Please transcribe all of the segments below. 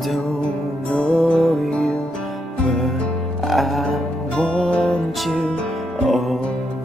don't know you, but I want you all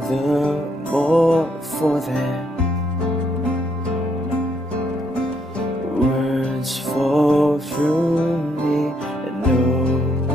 the more for that. Words fall through me and no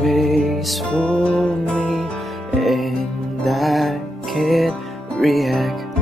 always fool me, and I can't react.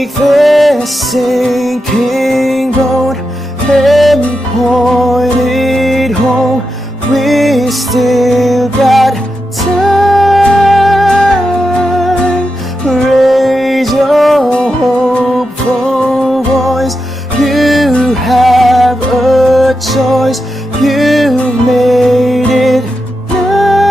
Take this sinking boat and point it home. We still got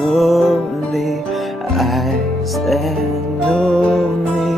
slowly, eyes that know me,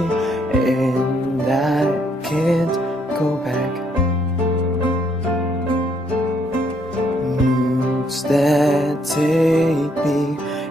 and I can't go back. Moods that take me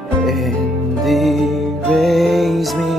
and erase me,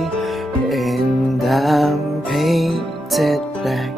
and I'm painted black.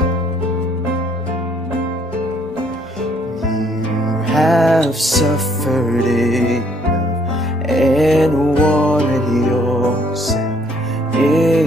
You have suffered enough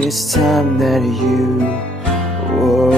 this time that you would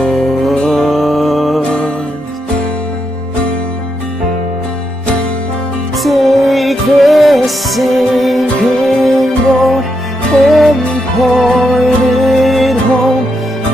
take the sinking boat and point it home.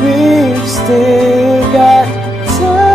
We've still got time.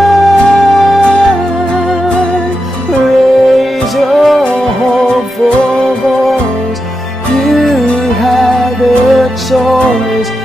Raise your hopeful voice. You have a choice.